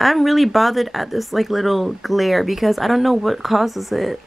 I'm really bothered at this like little glare because I don't know what causes it.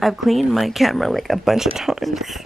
I've cleaned my camera like a bunch of times.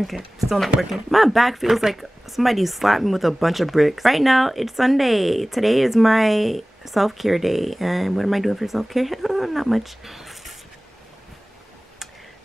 Okay, still not working. My back feels like somebody slapped me with a bunch of bricks. Right now, it's Sunday. Today is my self-care day. And what am I doing for self-care? not much.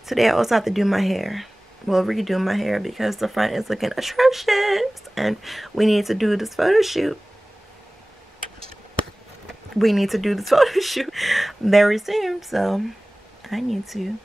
Today, I also have to do my hair. Well, redo my hair because the front is looking atrocious. And we need to do this photo shoot. We need to do this photo shoot very soon. So, I need to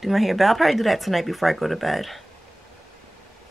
do my hair. But I'll probably do that tonight before I go to bed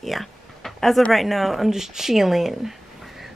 yeah. As of right now, I'm just chilling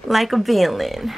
like a villain.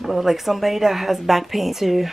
Well, like somebody that has back pain too.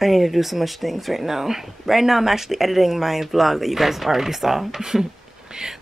I need to do so much things right now. Right now, I'm actually editing my vlog that you guys already saw.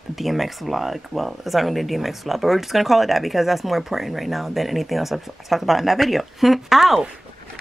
the DMX vlog. Well, it's not really a DMX vlog, but we're just to call it that because that's more important right now than anything else I've talked about in that video. Ow!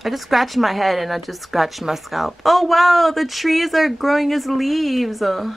I just scratched my head and I just scratched my scalp. Oh wow, the trees are growing as leaves. It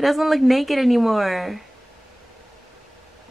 doesn't look naked anymore.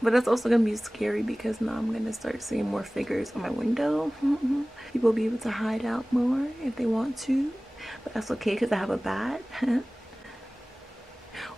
But that's also to be scary because now I'm to start seeing more figures on my window. People will be able to hide out more if they want to. But that's okay because I have a bat.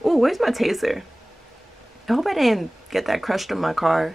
oh, where's my taser? I hope I didn't get that crushed in my car.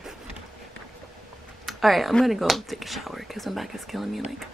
Alright, I'm to go take a shower because my back is killing me like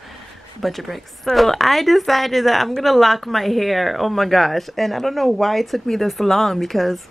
a bunch of bricks. So I decided that I'm gonna lock my hair. Oh my gosh. And I don't know why it took me this long because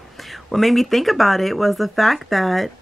what made me think about it was the fact that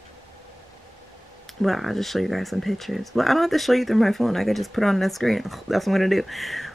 well, I'll just show you guys some pictures. Well, I don't have to show you through my phone. I could just put on the screen. That's what I'm gonna do.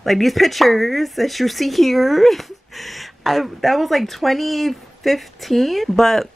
Like these pictures that you see here. I that was like 2015, but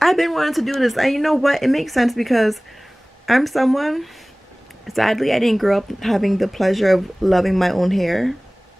I've been wanting to do this. And you know what? It makes sense because I'm someone sadly i didn't grow up having the pleasure of loving my own hair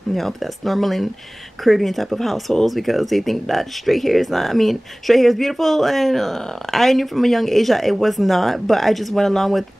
you know that's normal in caribbean type of households because they think that straight hair is not i mean straight hair is beautiful and uh, i knew from a young age that it was not but i just went along with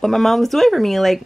what my mom was doing for me like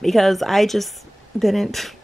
because i just didn't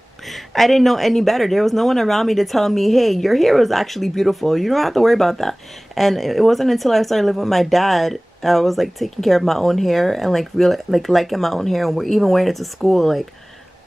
I didn't know any better. There was no one around me to tell me, hey, your hair was actually beautiful. You don't have to worry about that. And it wasn't until I started living with my dad I was like taking care of my own hair and like really like liking my own hair and we're even wearing it to school. Like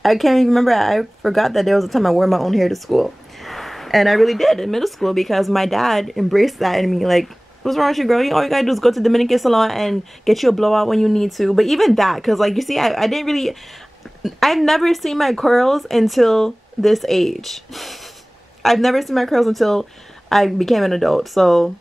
I can't even remember. I forgot that there was a time I wore my own hair to school, and I really did in middle school because my dad embraced that in me. Like, what's wrong with you, girl? All you gotta do is go to Dominican salon and get you a blowout when you need to. But even that, because like you see, I, I didn't really. I've never seen my curls until this age. I've never seen my curls until I became an adult. So,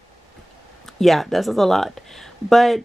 yeah, that says a lot but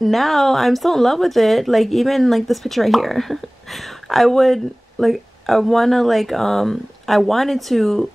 now I'm so in love with it like even like this picture right here I would like I want to like um I wanted to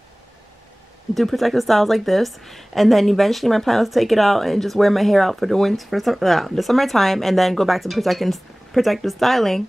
do protective styles like this and then eventually my plan was to take it out and just wear my hair out for the winter for some, uh, the summertime and then go back to protecting protective styling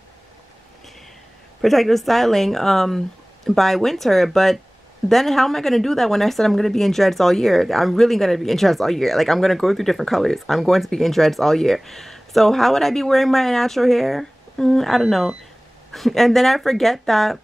protective styling um by winter but then how am I going to do that when I said I'm going to be in dreads all year? I'm really going to be in dreads all year. Like I'm going to go through different colors. I'm going to be in dreads all year. So how would I be wearing my natural hair? Mm, I don't know. and then I forget that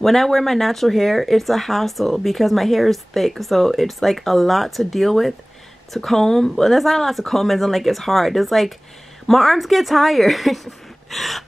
when I wear my natural hair, it's a hassle because my hair is thick. So it's like a lot to deal with to comb. Well, that's not a lot to comb as like it's hard. It's like my arms get tired.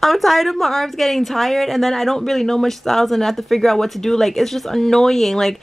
I'm tired of my arms getting tired and then I don't really know much styles and I have to figure out what to do. Like, it's just annoying. Like,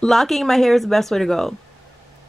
locking my hair is the best way to go.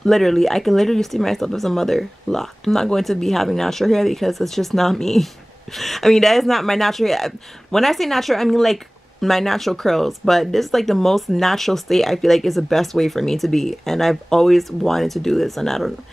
Literally, I can literally see myself as a mother locked. I'm not going to be having natural hair because it's just not me. I mean, that is not my natural hair. When I say natural, I mean like my natural curls. But this is like the most natural state I feel like is the best way for me to be. And I've always wanted to do this and I don't.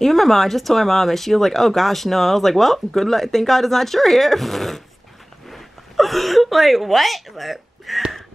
Even my mom, I just told my mom and she was like, oh gosh, no. I was like, well, good luck. Thank God it's not your hair. like, what?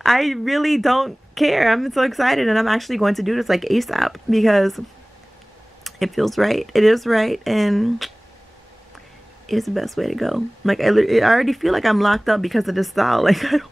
I really don't care. I'm so excited and I'm actually going to do this like ASAP because it feels right. It is right and it's the best way to go. Like, I, I already feel like I'm locked up because of the style. Like, I don't,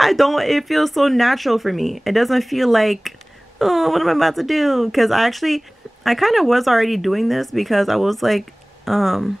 I don't, it feels so natural for me. It doesn't feel like, oh, what am I about to do? Because I actually, I kind of was already doing this because I was like, um,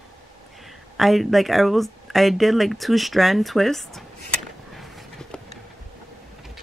I like I was I did like two strand twist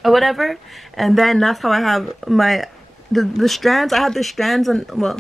or whatever, and then that's how I have my the the strands. I had the strands and well,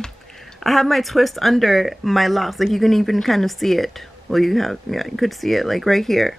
I have my twist under my locks. Like you can even kind of see it. Well, you have, yeah, you could see it like right here.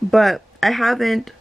But I haven't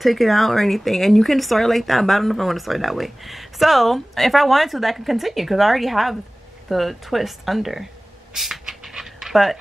take it out or anything. And you can start like that but I don't know if I want to start that way. So if I wanted to that can continue because I already have the twist under. But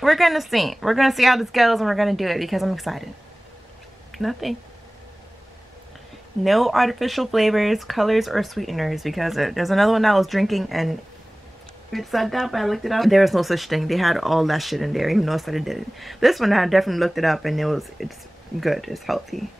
we're gonna see. We're gonna see how this goes and we're gonna do it because I'm excited. Nothing. No artificial flavors colors or sweeteners because there's another one that I was drinking and it said that but I looked it up. There was no such thing. They had all that shit in there even though I said it didn't. This one I definitely looked it up and it was it's good. It's healthy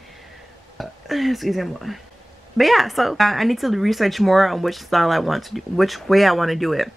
excuse me. But yeah so uh, I need to research more on which style I want to do which way I want to do it.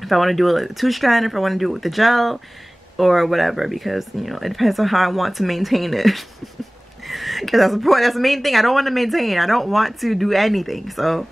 If I want to do it like two strand if I want to do it with the gel or whatever because you know it depends on how I want to maintain it. Because that's the point that's the main thing I don't want to maintain. I don't want to do anything so.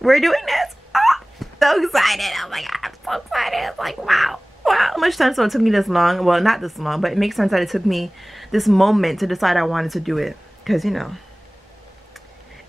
We're doing this? Oh, so excited. Oh my god I'm so excited. Like wow wow how much time so it took me this long? Well not this long but it makes sense that it took me this moment to decide I wanted to do it. Because you know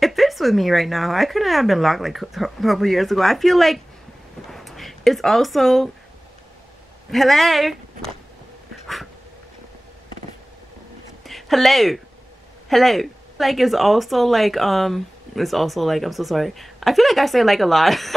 it fits with me right now I couldn't have been locked like a couple years ago. I feel like it's also hello? Hello? Hello? Like it's also like um it's also like I'm so sorry. I feel like I say like a lot.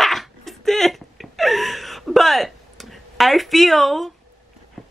But I feel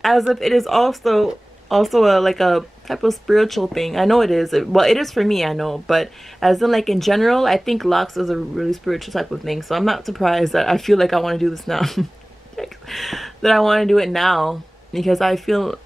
as if it is also also a like a type of spiritual thing. I know it is. Well, it is for me, I know. But as in like in general, I think locks is a really spiritual type of thing. So I'm not surprised that I feel like I want to do this now. that I want to do it now because I feel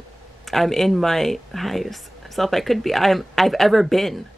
I'm in my highest self I could be. I'm I've ever been.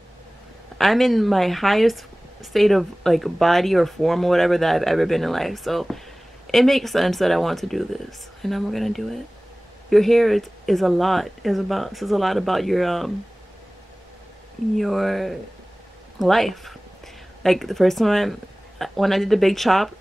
I'm in my highest state of like body or form or whatever that I've ever been in life. So it makes sense that I want to do this and I'm gonna do it. Your hair is, is a lot. Is about says a lot about your um your life. Like the first time when I did the big chop,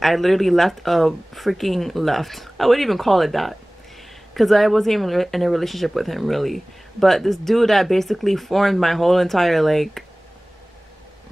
I literally left a freaking left. I wouldn't even call it that. Cause I wasn't even in a relationship with him really. But this dude that basically formed my whole entire like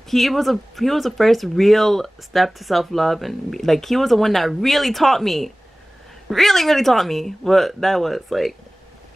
he was a he was the first real step to self-love and like he was the one that really taught me. Really really taught me what that was like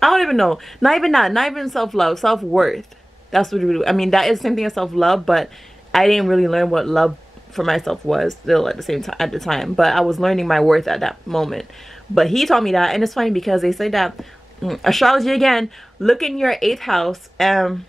i don't even know. Not even that not even self-love self-worth. That's what really i mean that is the same thing as self-love but i didn't really learn what love for myself was still at the same time at the time but i was learning my worth at that moment. But he taught me that and it's funny because they say that mm, astrology again look in your eighth house and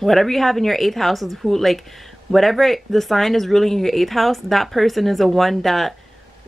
whatever you have in your eighth house is who like whatever the sign is ruling in your eighth house that person is the one that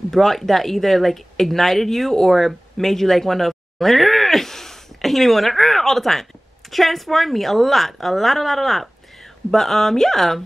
brought that either like ignited you or made you like want to and me want to all the time. Transformed me a lot a lot a lot a lot. But um yeah.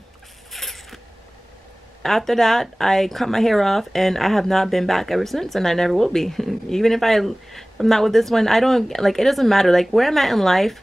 After that i cut my hair off and i have not been back ever since and i never will be. Even if i i'm not with this one i don't like it doesn't matter. Like where i'm at in life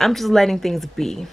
I'm just letting things be.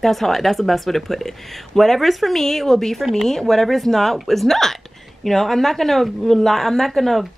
That's how I, that's the best way to put it. Whatever is for me will be for me. Whatever is not is not. You know, I'm not gonna rely. I'm not gonna.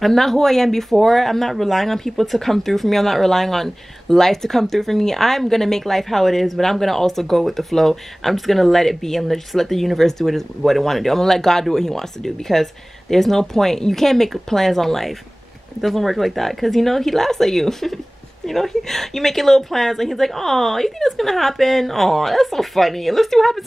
I'm not who I am before. I'm not relying on people to come through for me. I'm not relying on life to come through for me. I'm gonna make life how it is, but I'm gonna also go with the flow. I'm just gonna let it be and just let the universe do what it want to do. I'm gonna let God do what He wants to do because there's no point. You can't make plans on life. It doesn't work like that because you know He laughs at you. You know, he, you make your little plans and he's like, oh, you think that's gonna happen? Oh, that's so funny. Let's see what happens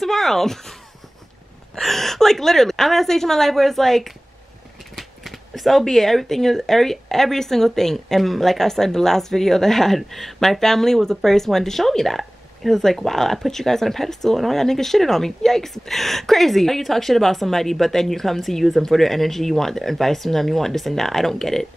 tomorrow. like literally, I'm at a stage in my life where it's like, so be it. Everything is every every single thing. And like I said in the last video that I had, my family was the first one to show me that. It was like, wow, I put you guys on a pedestal and all y'all niggas shitted on me. Yikes. Crazy. You talk shit about somebody, but then you come to use them for their energy. You want their advice from them. You want this and that. I don't get it.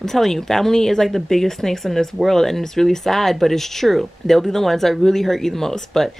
I'm telling you, family is like the biggest snakes in this world, and it's really sad, but it's true. They'll be the ones that really hurt you the most, but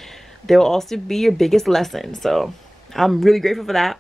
they'll also be your biggest lesson. So I'm really grateful for that.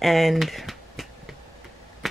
And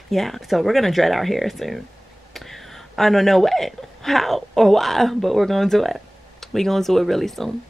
yeah, so we're gonna dread our hair soon. I don't know when, how, or why, but we're gonna do it. We're gonna do it really soon.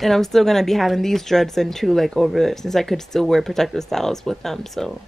And I'm still gonna be having these dreads in too, like over since I could still wear protective styles with them. So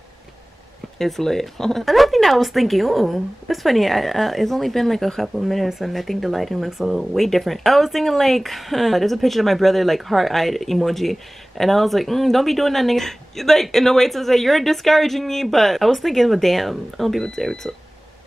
it's lit. Another thing that I was thinking, ooh, it's funny. I, uh, it's only been like a couple minutes, and I think the lighting looks a little way different. I was thinking like, huh, there's a picture of my brother like heart-eyed emoji, and I was like, mm, don't be doing that, nigga. Like in a way to say you're discouraging me, but I was thinking, well, damn, I won't be able to, to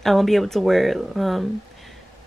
I won't be able to wear um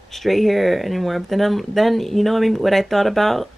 straight hair anymore. But then I'm then you know what I mean. What I thought about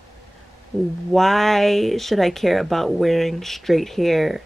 why should I care about wearing straight hair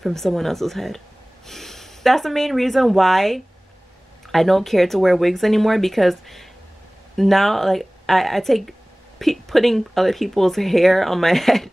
from someone else's head? That's the main reason why I don't care to wear wigs anymore because now like I, I take putting other people's hair on my head.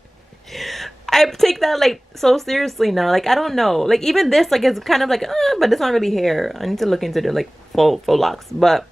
I take that like so seriously now. Like I don't know. Like even this like it's kind of like uh, but it's not really hair. I need to look into the like faux faux locks. But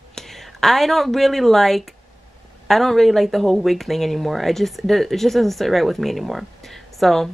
I don't really like I don't really like the whole wig thing anymore. I just it just doesn't sit right with me anymore. So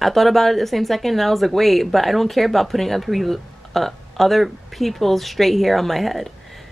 I thought about it the same second and I was like, wait, but I don't care about putting other people, uh, other people's straight hair on my head.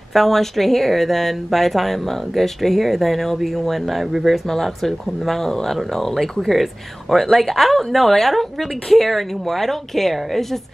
If I want straight hair, then by the time I get straight hair, then it'll be when I reverse my locks or comb them out. I don't know, like who cares? Or like I don't know, like I don't really care anymore. I don't care. It's just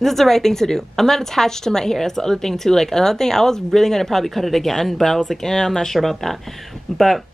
this is the right thing to do. I'm not attached to my hair. That's the other thing too. Like another thing, I was really gonna probably cut it again, but I was like, eh, I'm not sure about that. But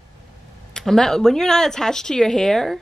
I'm not when you're not attached to your hair.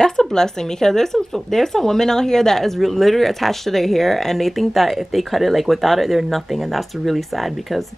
That's a blessing because there's some there's some women out here that is literally attached to their hair and they think that if they cut it like without it they're nothing and that's really sad because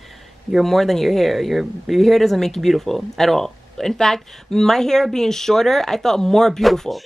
you're more than your hair. Your your hair doesn't make you beautiful at all. In fact, my hair being shorter, I felt more beautiful.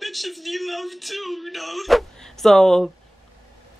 bitches you love too, you know? So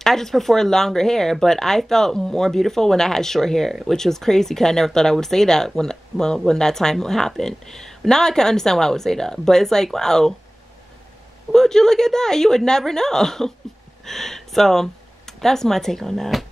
I just prefer longer hair, but I felt more beautiful when I had short hair, which was crazy because I never thought I would say that when well when that time happened. Now I can understand why I would say that, but it's like, wow, would you look at that? You would never know. so that's my take on that.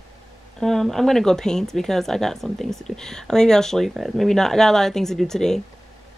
Um, I'm gonna go paint because I got some things to do. maybe I'll show you guys. Maybe not. I got a lot of things to do today.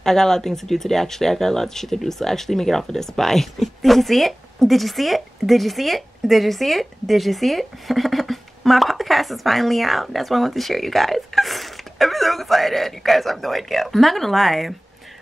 I got a lot of things to do today. Actually, I got a lot of shit to do. So actually, make it off of this. Bye. Did you see it? Did you see it? Did you see it? Did you see it? Did you see it? My podcast is finally out. That's why I want to share you guys. I'm so excited. You guys have no idea. I'm not gonna lie.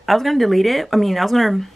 I was gonna delete it. I mean, I was gonna.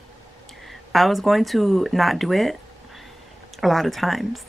I was going to not do it a lot of times.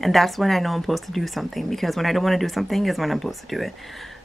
And that's when I know I'm supposed to do something. Because when I don't want to do something is when I'm supposed to do it.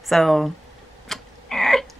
So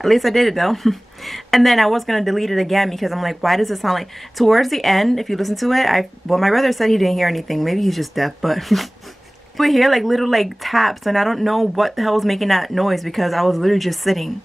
at least I did it though. and then I was going to delete it again because I'm like, why does it sound like... Towards the end, if you listen to it, I well, my brother said he didn't hear anything. Maybe he's just deaf, but... we hear like little like taps and I don't know what the hell was making that noise because I was literally just sitting.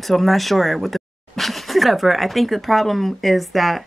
So I'm not sure what the... Whatever. I think the problem is that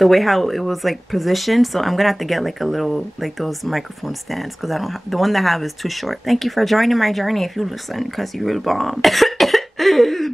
the way how it was like positioned so i'm gonna have to get like a little like those microphone stands because i don't have the one that i have is too short thank you for joining my journey if you listen because you're really bomb i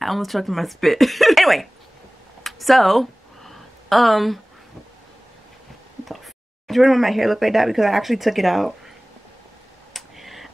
almost choked my spit anyway so um do you want my hair look like that because i actually took it out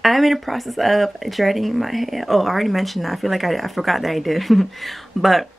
I'm in the process of dreading my hair. Oh, I already mentioned that. I feel like I, I forgot that I did. but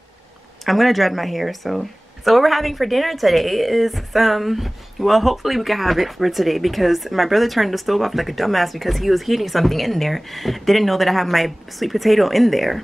I'm going to dread my hair. So so what we're having for dinner today is some, well hopefully we can have it for today because my brother turned the stove off like a dumbass because he was heating something in there. Didn't know that I have my sweet potato in there.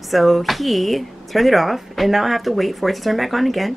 So he turned it off and now I have to wait for it to turn back on again.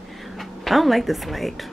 I don't like this light.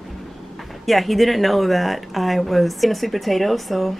Yeah, he didn't know that I was in a sweet potato so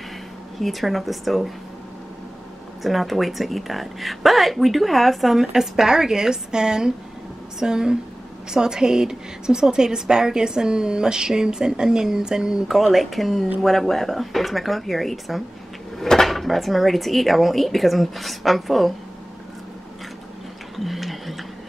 he turned off the stove. So now I have to wait to eat that. But we do have some asparagus and some sauteed some sauteed asparagus and mushrooms and onions and garlic and whatever whatever. Every time I come up here I eat some. By the time I'm ready to eat I won't eat because I'm I'm full.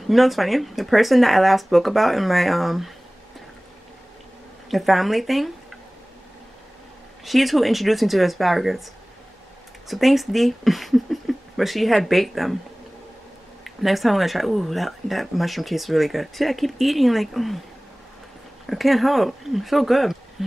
You know what's funny? The person that I last spoke about in my um the family thing she's who introduced me to asparagus. So thanks D. But she had baked them Next time I'm gonna try. Ooh, that that mushroom tastes really good. See, I keep eating like. Mm, I can't help. It's so good.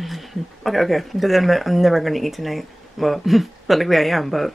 okay, okay. Because I'm, I'm never gonna eat tonight. Well, not technically I am, but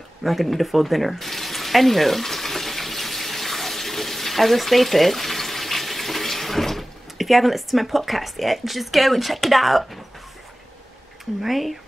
I'm not gonna eat a full dinner. Anywho, as I stated, if you haven't listened to my podcast yet, just go and check it out. My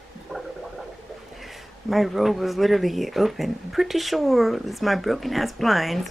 my robe was literally open. Pretty sure it's my broken ass blinds.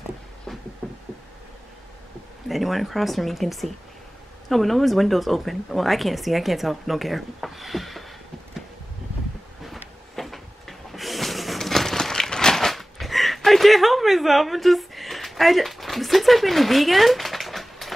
Anyone across from me can see. Oh, but no one's windows open. Well, I can't see. I can't tell. Don't care. I can't help myself. I'm just, I just, since I've been vegan,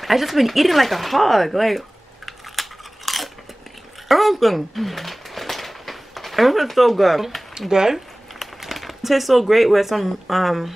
I just been eating like a hog. Like, everything. Everything's so good. Good. It tastes so great with some, um,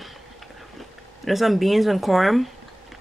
there's some beans and corn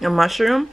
and mushroom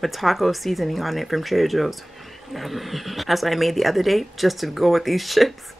with taco seasoning on it from Trader Joe's. That's what I made the other day just to go with these chips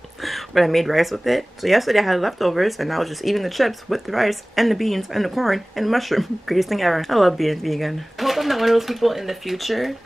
but I made rice with it. So yesterday I had leftovers and I was just eating the chips with the rice and the beans and the corn and the mushroom. Greatest thing ever. I love being vegan. I hope I'm not one of those people in the future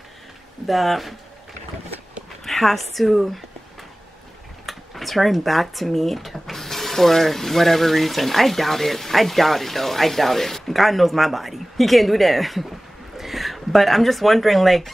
that has to turn back to meat for whatever reason. I doubt it. I doubt it though. I doubt it. God knows my body. He can't do that. but I'm just wondering like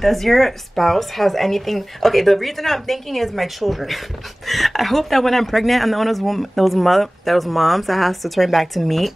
does your spouse has anything okay the reason i'm thinking is my children i hope that when i'm pregnant i'm not one of those, those mother those moms that has to turn back to meat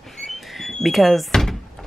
because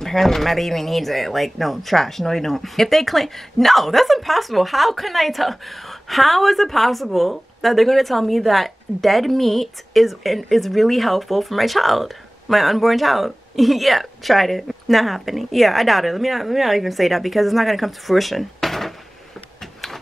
apparently my baby needs it like no trash no you don't if they claim no that's impossible how can i tell how is it possible that they're going to tell me that dead meat is is really helpful for my child my unborn child. Yeah tried it. Not happening. Yeah i doubt it. Let me not let me not even say that because it's not going to come to fruition.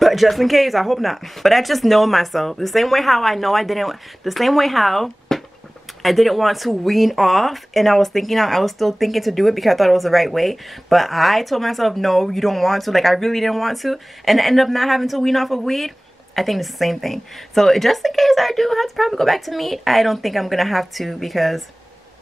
But just in case, I hope not. But I just know myself. The same way how I know I didn't, the same way how I didn't want to wean off and I was thinking I was still thinking to do it because I thought it was the right way. But I told myself no you don't want to. Like I really didn't want to. And end up not having to wean off of weed I think it's the same thing so just in case I do have to probably go back to meat I don't think I'm gonna have to because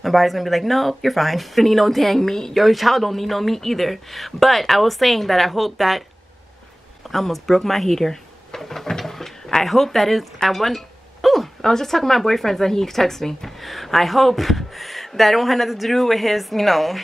my body's gonna be like no you're fine you don't need no dang meat your child don't need no meat either but I was saying that I hope that I almost broke my heater. I hope that is, I want, oh, I was just talking to my boyfriend and he texted me. I hope that I don't have nothing to do with his, you know,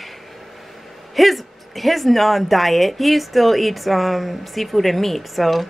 his, his non-diet. He still eats um, seafood and meat, so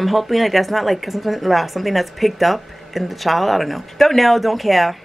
I'm hoping like that's not like something, something that's picked up in the child. I don't know. Don't know, don't care.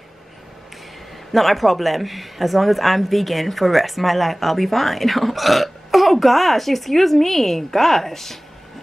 Not my problem. As long as I'm vegan for the rest of my life, I'll be fine. Oh gosh, excuse me. Gosh.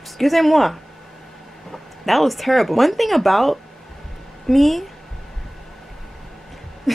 Excusez-moi. That was terrible. One thing about me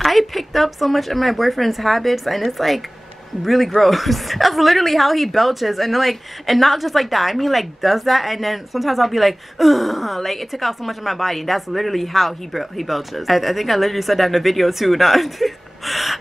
I picked up so much of my boyfriend's habits and it's like really gross. That's literally how he belches and like and not just like that. I mean like does that and then sometimes I'll be like Ugh, like it took out so much of my body. That's literally how he he belches. I, I think I literally said that in the video too. Not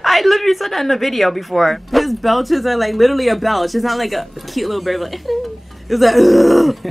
I literally said that in the video before. His belches are like literally a belch. It's not like a cute little bird. Like, it's like,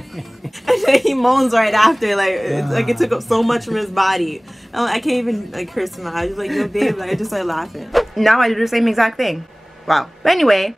and then he moans right after. Like, it's like it took up so much from his body. I can't even like curse him out. I just like, yo, babe. Like, I just like laughing. Now I do the same exact thing. Wow. But anyway,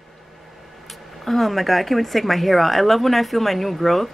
oh my god, I can't wait to take my hair out. I love when I feel my new growth.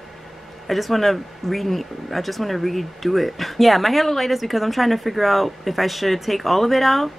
I just want to re I just want to redo it. Yeah, my hair look like this because I'm trying to figure out if I should take all of it out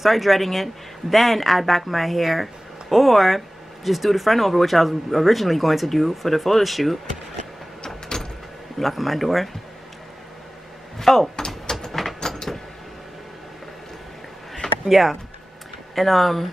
start dreading it then add back my hair or just do the front over which I was originally going to do for the photo shoot I'm locking my door oh yeah and um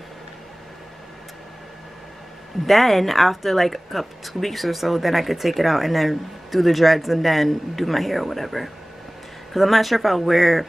then after like a couple two weeks or so then I could take it out and then do the dreads and then do my hair or whatever. Because I'm not sure if I'll wear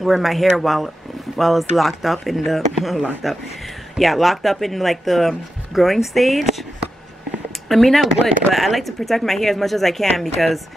wear my hair while while it's locked up in the locked up. Yeah locked up in like the growing stage. I mean I would but I like to protect my hair as much as I can because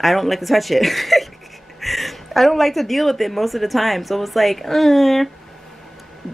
I don't like to touch it. I don't like to deal with it most of the time. So it's like uh,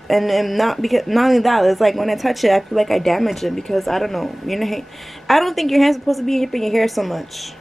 and, and not because not only that it's like when I touch it I feel like I damage it because I don't know you know I don't think your hand's supposed to be in your hair so much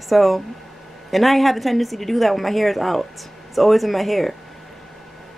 so and I have a tendency to do that when my hair is out. It's always in my hair.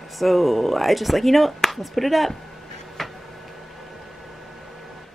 So I just like, you know, let's put it up.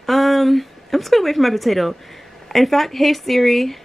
Um, I'm just gonna wait for my potato. In fact, hey Siri.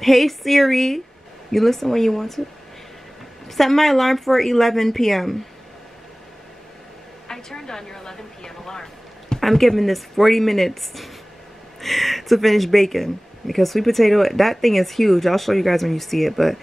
Hey Siri. You listen when you want to. Set my alarm for 11 p.m. I turned on your 11 p.m. alarm. I'm giving this 40 minutes to finish baking because sweet potato, that thing is huge. I'll show you guys when you see it, but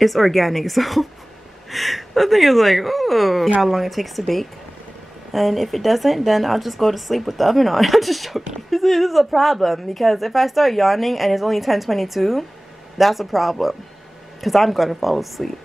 it's organic, so the thing is like, oh. See how long it takes to bake. And if it doesn't, then I'll just go to sleep with the oven on. I'm just joking. This is a problem because if I start yawning and it's only 10:22, that's a problem. Because I'm going to fall asleep.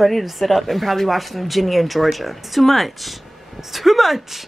So I need to sit up and probably watch some Ginny and Georgia. It's too much. It's too much.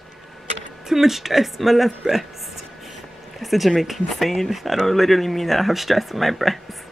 Too much stress in my left breast. That's a Jamaican saying. I don't literally mean that I have stress in my breast.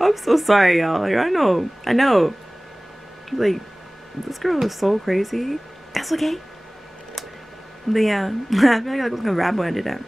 I'm so sorry, y'all. Like, I know. I know. Like, this girl is so crazy. That's okay. But yeah, I feel like I look like a rap when I did that.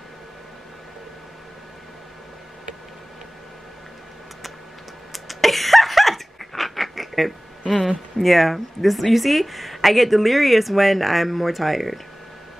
Mm, yeah, this you see, I get delirious when I'm more tired.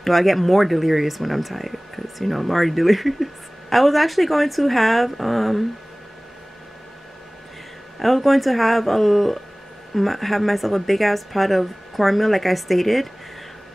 Well, I get more delirious when I'm tired because you know I'm already delirious. I was actually going to have um. I was going to have a have myself a big ass pot of cornmeal like I stated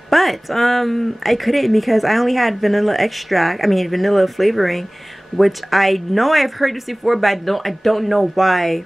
but um I couldn't because I only had vanilla extract I mean vanilla flavoring which I know I've heard this before but I don't I don't know why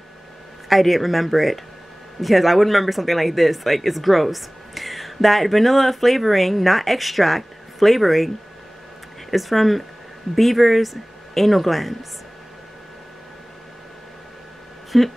I didn't remember it because I would remember something like this. Like it's gross. That vanilla flavoring not extract flavoring is from beaver's anal glands.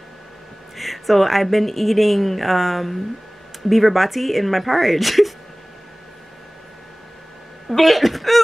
So I've been eating um, beaver batty in my porridge.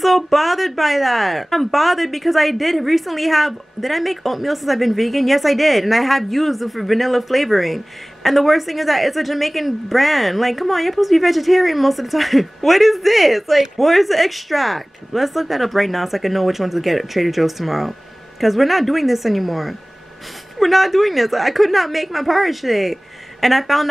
so bothered by that. I'm bothered because I did recently have. Did I make oatmeal since I've been vegan? Yes, I did. And I have used for vanilla flavoring. And the worst thing is that it's a Jamaican brand. Like, come on, you're supposed to be vegetarian most of the time. what is this? Like, where's the extract? Let's look that up right now so I can know which ones to get at Trader Joe's tomorrow. Because we're not doing this anymore we're not doing this. I could not make my porridge today. And I found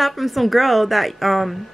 out from some girl that um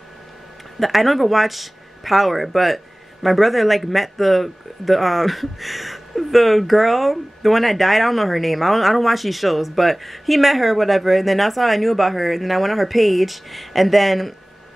that I don't even watch Power, but my brother like met the the um the girl, the one that died. I don't know her name. I don't I don't watch these shows, but he met her, whatever. And then that's all I knew about her. And then I went on her page, and then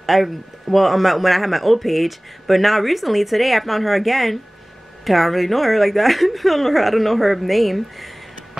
I well on my when I had my old page, but now recently today I found her again. I don't really know her like that. I don't know her. I don't know her name.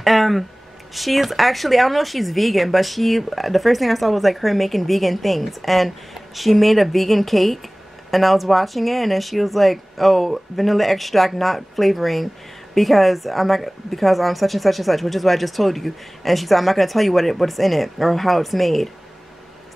Um she's actually I don't know if she's vegan, but she the first thing I saw was like her making vegan things, and she made a vegan cake, and I was watching it, and she was like, "Oh, vanilla extract, not flavoring." Because I'm not because I'm such and such and such, which is what I just told you. And she said I'm not gonna tell you what it what's in it or how it's made.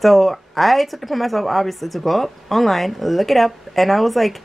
So I took it upon myself, obviously, to go up online, look it up, and I was like,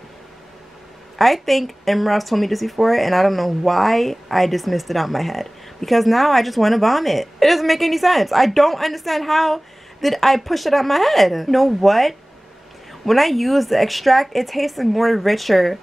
I think Imraz told me this before, and I don't know why I dismissed it out my head because now I just want to vomit. It doesn't make any sense. I don't understand how did I push it out my head. You know what? When I use the extract, it tasted more richer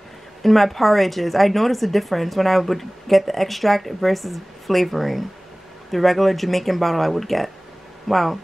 in my porridges. I noticed a difference when I would get the extract versus flavoring. The regular Jamaican bottle I would get. Wow.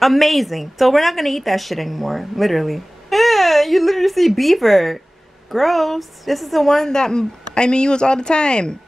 Amazing. So we're not going to eat that shit anymore. Literally. Yeah, you literally see beaver. Gross. This is the one that I mean use all the time.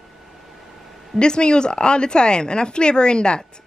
This me use all the time and I flavor in that.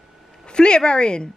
Flavoring.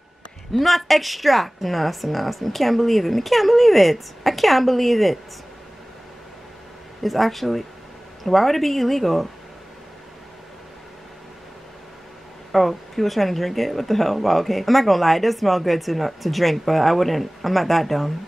Not extract. Nasty. I can't believe it. I can't believe it. I can't believe it. It's actually... Why would it be illegal? Oh, people trying to drink it? What the hell? Wow, okay. I'm not gonna lie. It does smell good to not, to drink, but I wouldn't... I'm not that dumb.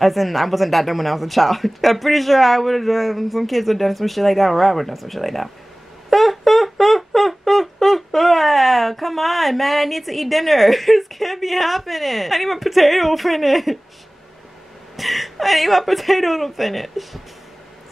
As in, I wasn't that dumb when I was a child. I'm pretty sure I would have done... Some kids would have done some shit like that, or I would have done some shit like that. Come on, man. I need to eat dinner. this can't be happening. I need my potato to finish. I need my potato to finish.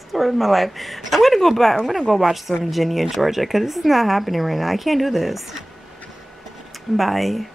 Story of my life. I'm gonna go back. I'm gonna go watch some Ginny and Georgia because this is not happening right now. I can't do this. Bye.